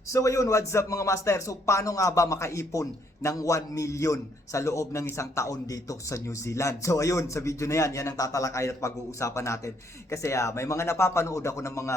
So ayun, what's up mga master? So paano nga ba makaipon ng 1 million sa loob ng isang taon dito sa New Zealand? So ayun, sa video na yan, yan ang tatalakay at pag-uusapan natin. Kasi ah, may mga napapanood ako ng mga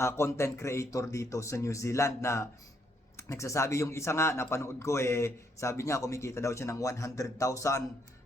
ah, content creator dito sa New Zealand na nagsasabi yung isa nga napanood ko eh sabi niya kumikita daw siya ng 100,000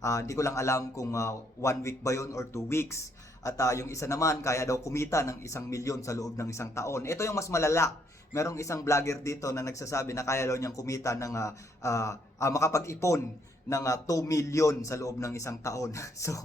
Ah, hindi ko lang alam kung ah, one week ba yun or two weeks at ah, yung isa naman kaya daw kumita ng isang milyon sa loob ng isang taon ito yung mas malala merong isang vlogger dito na nagsasabi na kaya daw niyang kumita ng ah, ah, ah, makapag-ipon ng ah, 2 million sa loob ng isang taon so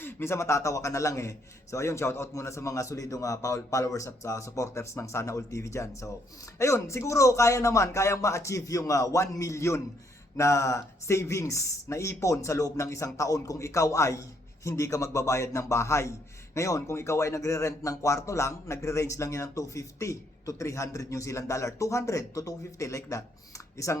minsan matatawa ka na lang eh. So ayun, shout out muna sa mga solidong uh, followers at uh, supporters ng Sana All TV dyan. So ayun, siguro kaya naman, kayang ma-achieve yung uh, 1 million na savings na ipon sa loob ng isang taon kung ikaw ay hindi ka magbabayad ng bahay. Ngayon, kung ikaw ay nagre-rent ng kwarto lang, nagre-range lang yan ng 250 to 300 New Zealand dollar. 200 to 250 like that. Isang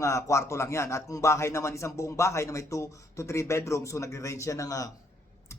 uh, kwarto lang yan. At kung bahay naman, isang buong bahay na may 2 to 3 bedrooms, so nagre-range yan ng uh,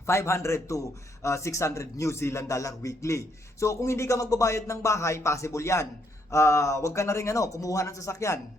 500 to uh, 600 New Zealand dollar weekly. So kung hindi ka magbabayad ng bahay, possible 'yan. Uh, wag ka na rin ano, kumuha ng sasakyan.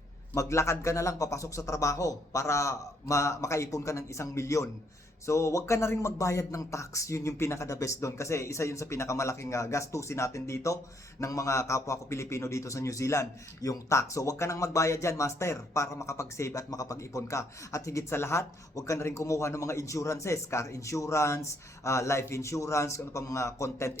Maglakad ka na lang papasok sa trabaho para ma- makaipon ka ng isang milyon. So, wag ka na rin magbayad ng tax. Yun yung pinaka the best doon kasi isa yun sa pinakamalaking uh, gastusin natin dito ng mga kapwa ko Pilipino dito sa New Zealand, yung tax. So, wag ka nang magbayad diyan, master, para makapag-save at makapag-ipon ka. At higit sa lahat, wag ka na rin kumuha ng mga insurances, car insurance, uh, life insurance, ano pa mga content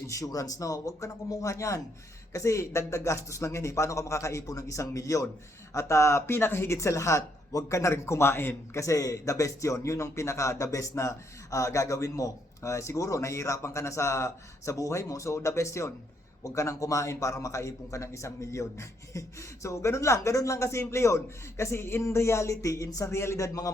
insurance, no? Wag ka na kumuha niyan. Kasi dagdag gastos lang yan eh. Paano ka makakaipon ng isang milyon? At ah, pinakahigit sa lahat, huwag ka na rin kumain. Kasi the best yon Yun ang pinaka the best na ah, gagawin mo. Ah, siguro, nahihirapan ka na sa, sa buhay mo. So, the best yon Huwag ka nang kumain para makaipon ka ng isang milyon. so, ganun lang. Ganun lang kasimple yun. Kasi in reality, in sa realidad mga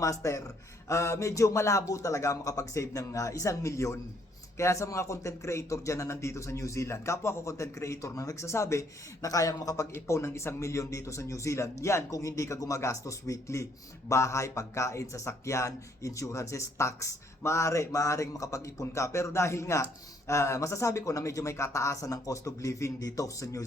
master, ah, medyo malabo talaga makapag-save ng ah, isang milyon. Kaya sa mga content creator dyan na nandito sa New Zealand, kapwa ko content creator na nagsasabi na kayang makapag-ipon ng isang milyon dito sa New Zealand, yan kung hindi ka gumagastos weekly. Bahay, pagkain, sasakyan, insurances, tax, maaari, maaaring makapag-ipon ka. Pero dahil nga, ah, masasabi ko na medyo may kataasan ng cost of living dito sa New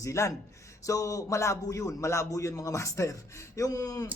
Zealand. So, malabo yun, malabo yun mga master. Yung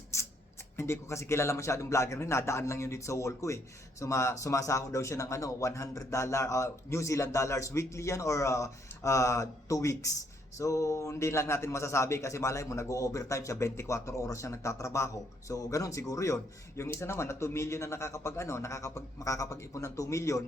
hindi ko kasi kilala masyadong vlogger na nadaan lang yun dito sa wall ko eh. Suma, sumasahod daw siya ng ano, 100 dollar, uh, New Zealand dollars weekly yan or uh, uh, two weeks. So, hindi lang natin masasabi kasi malay mo, nag-overtime siya, 24 oras siya nagtatrabaho. So, ganun siguro yun. Yung isa naman, na 2 million na nakakapag, ano, nakakapag, makakapag-ipon ng 2 million,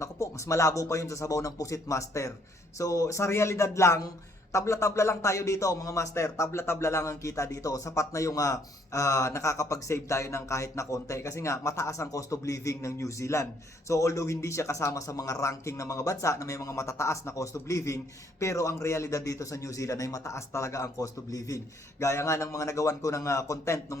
naku po, mas malabo pa yun sa sabaw ng Pusit Master. So, sa realidad lang, tabla-tabla lang tayo dito mga master, tabla-tabla lang ang kita dito. Sapat na yung uh, uh, nakakapag-save tayo ng kahit na konti kasi nga mataas ang cost of living ng New Zealand. So although hindi siya kasama sa mga ranking ng mga bansa na may mga matataas na cost of living, pero ang realidad dito sa New Zealand ay mataas talaga ang cost of living. Gaya nga ng mga nagawan ko ng uh, content nung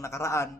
nakaraan,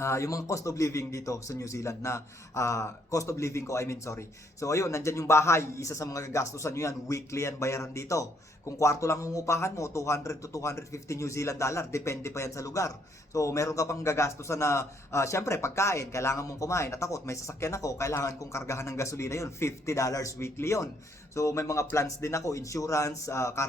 Ah, yung mga cost of living dito sa New Zealand na ah, cost of living ko, I mean, sorry. So, ayun, nandyan yung bahay. Isa sa mga gagastusan nyo yan, weekly yan bayaran dito. Kung kwarto lang ang upahan mo, 200 to 250 New Zealand dollar, depende pa yan sa lugar. So, meron ka pang gagastusan na, ah, syempre, pagkain, kailangan mong kumain. At ako, may sasakyan ako, kailangan kong kargahan ng gasolina yun, 50 dollars weekly yun. So, may mga plans din ako, insurance, ah, car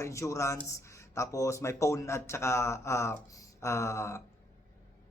insurance, tapos may phone at saka ah, ah,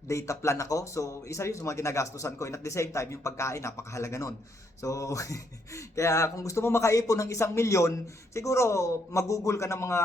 data plan ako. So, isa yun sa mga ginagastusan ko. And at the same time, yung pagkain, napakahalaga nun. So, kaya kung gusto mo makaipon ng isang milyon, siguro magugol ka ng mga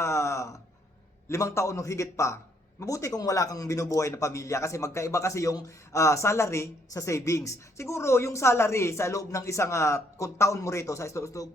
limang taon o higit pa. Mabuti kung wala kang binubuhay na pamilya kasi magkaiba kasi yung ah, salary sa savings. Siguro yung salary sa loob ng isang kung taon mo rito sa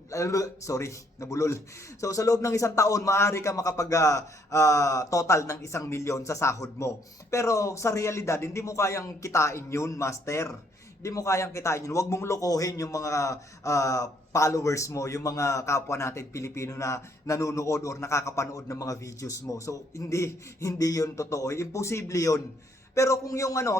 sorry, nabulol. So sa loob ng isang taon maaari ka makapag ah, ah, total ng isang milyon sa sahod mo. Pero sa realidad hindi mo kayang kitain yun, master hindi mo kayang kitain yun. Huwag mong lokohin yung mga ah, followers mo, yung mga kapwa natin Pilipino na nanonood or nakakapanood ng mga videos mo. So, hindi hindi yun totoo. Imposible yun. Pero kung yung ano,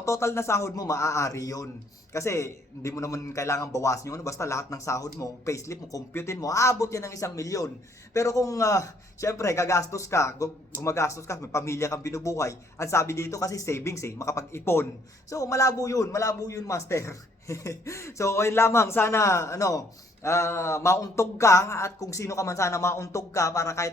total na sahod mo, maaari yun. Kasi hindi mo naman kailangan bawasan yung ano, basta lahat ng sahod mo, payslip mo, computein mo, aabot yan ng isang milyon. Pero kung, uh, syempre, gagastos ka, gu- gumagastos ka, may pamilya kang binubuhay, ang sabi dito kasi savings eh, makapag-ipon. So, malabo yun, malabo yun, master. so, ayun lamang. Sana, ano, ah, mauntog ka at kung sino ka man sana mauntog ka para kahit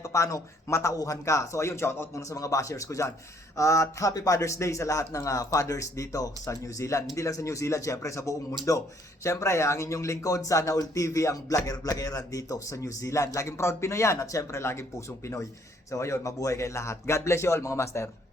papano matauhan ka. So, ayun, shout out muna sa mga bashers ko dyan. At happy Father's Day sa lahat ng ah, fathers dito sa New Zealand. Hindi lang sa New Zealand, syempre sa buong mundo. Syempre, ang inyong lingkod sa Naul TV, ang vlogger-vloggeran dito sa New Zealand. Laging proud Pinoy yan at syempre laging pusong Pinoy. So ayun, mabuhay kayo lahat. God bless you all mga master.